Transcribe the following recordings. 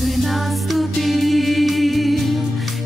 ты наступил,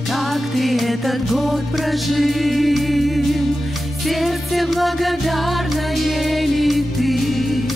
как ты этот год прожил. Сердце благодарное ли ты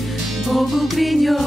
Богу принес?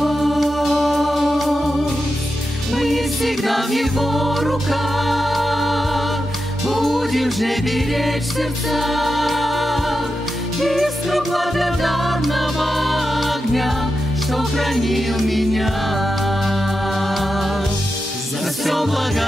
Мы всегда в Его руках будем же беречь сердца искру благодарного огня, что хранил меня.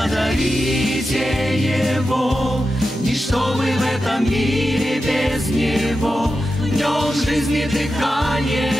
Благодарите Его, Ничто вы в этом мире без Него. В нем жизни дыхание,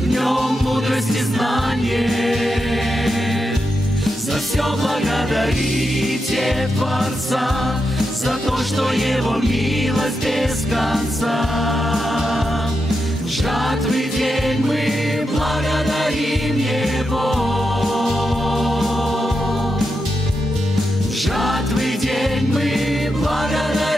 в нем мудрость и знание. За все благодарите Творца, за то, что Его милость без конца.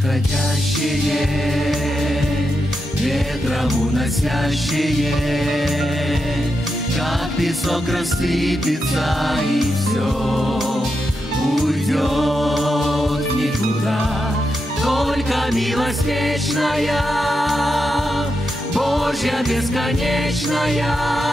Здесь проходящее, ветром уносящее, как песок рассыпется и все уйдет никуда. Только милость вечная, Божья бесконечная,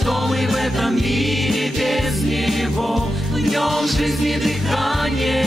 Ничто мы в этом мире без Него. В нем жизни дыхание,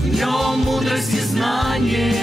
в нем мудрость и знание.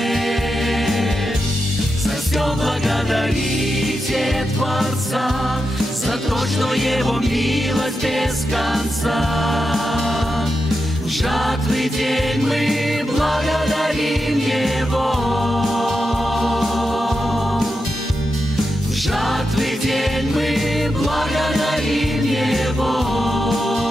За все благодарите Творца, за то, что Его милость без конца. В жатвы день мы благодарим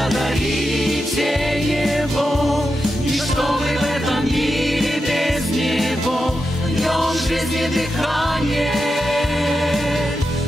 благодарите Его, Ничто вы в этом мире без Него. В нем жизни дыхание,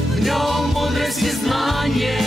в нем мудрость и знание.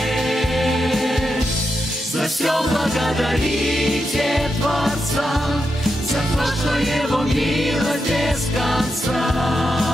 За все благодарите Творца, за то, что Его милость без конца.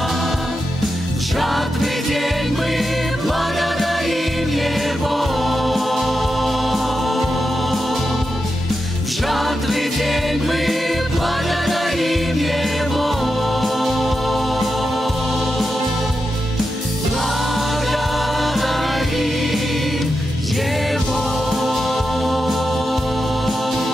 and we